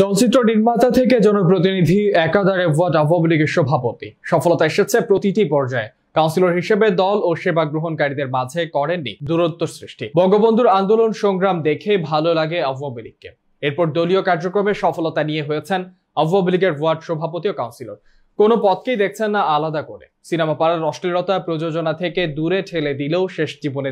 চলচ্চিত্র নির্মাতা থেকে জনপ্রতিনিধি, একাধারে ওয়ার্ড আওয়ামী লীগের সভাপতি। সফলতা এসেছে প্রতিটি পর্যায়ে। কাউন্সিলর হিসেবে দল ও সেবা গ্রহণকারীদের মাঝে করেননি দূরত্ব সৃষ্টি। বঙ্গবন্ধুর আন্দোলন সংগ্রাম দেখে ভালো লাগে আওয়ামী লীগকে এরপর দলীয় কার্যক্রমে সফলতা নিয়ে হয়েছেন আওয়ামী লীগের ওয়ার্ড সভাপতি ও কাউন্সিলর। কোনো পদকেই দেখছেন না আলাদা করে। সিনেমা পাড়ার অশ্লীলতা প্রযোজনা থেকে দূরে ঠেলে দিলেও শেষ জীবনে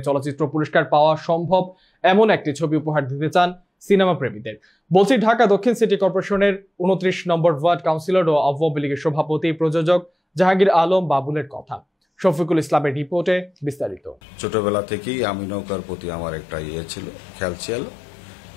চলচ্চিত্র পুরস্কার পাওয়া সম্ভব এমন একটি ছবি উপহার দিতে চান সিনেমা প্রেমীদের। বলছি, ঢাকা দক্ষিণ সিটি কর্পোরেশনের উনত্রিশ নম্বর ওয়ার্ড কাউন্সিলর ও আওয়ামী লীগের সভাপতি, প্রযোজক জাহাঙ্গীর আলম বাবুলের কথা। শফিকুল ইসলামের রিপোর্টে বিস্তারিত। ছোটবেলা থেকেই আমি নৌকার প্রতি আমার একটা ইয়ে ছিল, খেয়াল ছিল।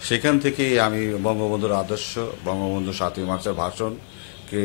সেখান থেকেই আমি বঙ্গবন্ধুর আদর্শ, বঙ্গবন্ধু সাতই মার্চের ভাষণকে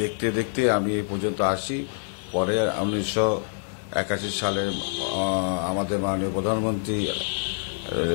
দেখতে দেখতে আমি এই পর্যন্ত আসি। পরে উনিশশো একাশি সালে আমাদের মাননীয় প্রধানমন্ত্রী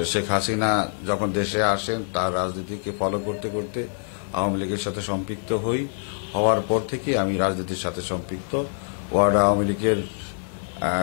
শেখ হাসিনা যখন দেশে আসেন, তার রাজনীতিকে ফলো করতে করতে আওয়ামী লীগের সাথে সম্পৃক্ত হই। হওয়ার পর থেকে আমি রাজনীতির সাথে সম্পৃক্ত। ওয়ার্ড আওয়ামী লীগের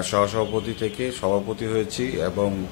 সহসভাপতি থেকে সভাপতি হয়েছি এবং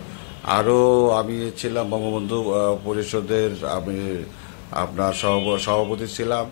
আরও আমি ছিলাম বঙ্গবন্ধু পরিষদের আমি আপনার সভাপ- সভাপতি ছিলাম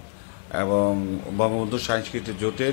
এবং বঙ্গবন্ধু সাংস্কৃতিক জোটের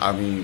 আমি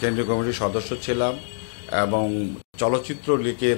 কেন্দ্রীয় কমিটির সদস্য ছিলাম এবং চলচ্চিত্র লীগের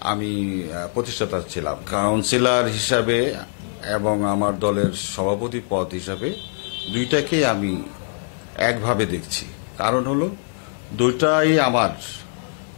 আমি প্রতিষ্ঠাতা ছিলাম। কাউন্সিলর হিসাবে এবং আমার দলের সভাপতি পদ হিসাবে দুইটাকেই আমি একভাবে দেখছি। কারণ হলো, দুইটাই আমার।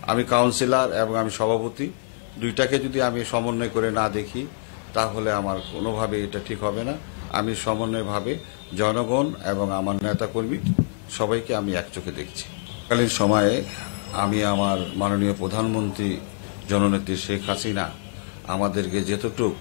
আমি কাউন্সিলর এবং আমি সভাপতি। দুইটাকে যদি আমি সমন্বয় করে না দেখি, তাহলে আমার কোনোভাবে এটা ঠিক হবে না। আমি সমন্বয়ভাবে জনগণ এবং আমার নেতাকর্মী সবাইকে আমি এক চোখে দেখছি। কালীন সময়ে আমি আমার মাননীয় প্রধানমন্ত্রী জননেত্রী শেখ হাসিনা আমাদেরকে যেতটুক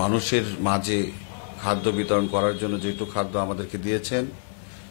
মানুষের মাঝে খাদ্য বিতরণ করার জন্য যেটুকু খাদ্য আমাদেরকে দিয়েছেন,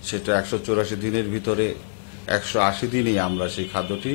সেটা একশো চৌরাশি দিনের ভিতরে একশো আশি দিনই আমরা সেই খাদ্যটি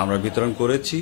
আমরা বিতরণ করেছি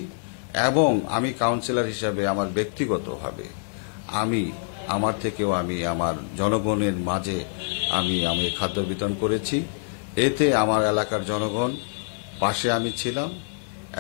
এবং আমি কাউন্সিলর হিসাবে আমার ব্যক্তিগতভাবে আমি, আমার থেকেও আমি, আমার জনগণের মাঝে আমি আমি খাদ্য বিতরণ করেছি। এতে আমার এলাকার জনগণ পাশে আমি ছিলাম।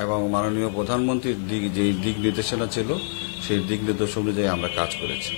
এবং মাননীয় প্রধানমন্ত্রীর দিক যে দিক নির্দেশনা ছিল, সেই দিক নির্দেশ অনুযায়ী আমরা কাজ করেছি।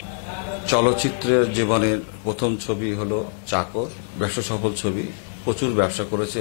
চলচ্চিত্রের জীবনের প্রথম ছবি হলো চাকর, ব্যবসা সফল ছবি। প্রচুর ব্যবসা করেছে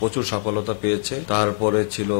প্রচুর সফলতা পেয়েছে। তারপরে ছিল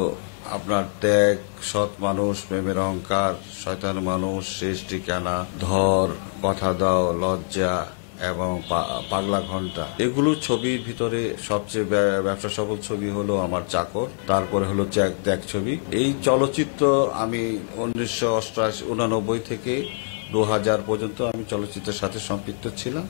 আপনার ত্যাগ, সৎ মানুষ, প্রেমের অহংকার, শয়তান মানুষ শেষ ঠিকানা ধর, কথা দাও, লজ্জা এবং পাগলা ঘণ্টা। এগুলো ছবির ভিতরে সবচেয়ে ব্যা- ব্যবসা সফল ছবি হলো আমার চাকর, তারপরে হলো ত্যাগ ত্যাগ ছবি। এই চলচ্চিত্র আমি উনিশশো অষ্টআশি উনানব্বই থেকে দু হাজার পর্যন্ত আমি চলচ্চিত্রের সাথে সম্পৃক্ত ছিলাম।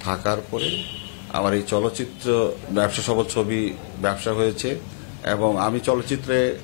থাকার পরে আমার এই চলচ্চিত্র ব্যবসা সফল ছবি ব্যবসা হয়েছে এবং আমি চলচ্চিত্রে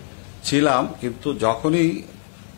ছিলাম, কিন্তু যখনই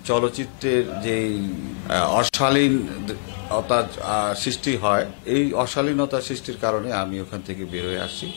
চলচ্চিত্রের যে অশালীনতা সৃষ্টি হয়, এই অশালীনতা সৃষ্টির কারণে আমি ওখান থেকে বের হয়ে আসি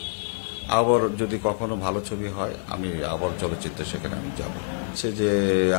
আবার যদি কখনো ভালো ছবি হয়, আমি আবার চলচ্চিত্রে সেখানে আমি যাব। সে যে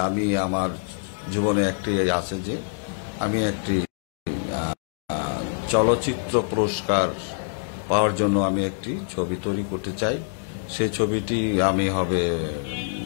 আমি আমার জীবনে একটি আছে যে, আমি একটি চলচ্চিত্র পুরস্কার পাওয়ার জন্য আমি একটি ছবি তৈরি করতে চাই। সেই ছবিটি আমি হবে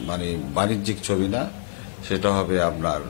মানে বাণিজ্যিক ছবি না সেটা হবে আপনার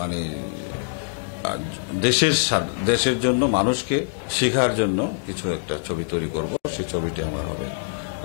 মানে দেশের দেশের জন্য, মানুষকে শেখার জন্য কিছু একটা ছবি তৈরি করব। সেই ছবিটি আমার হবে,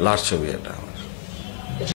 লাস্ট ছবি এটা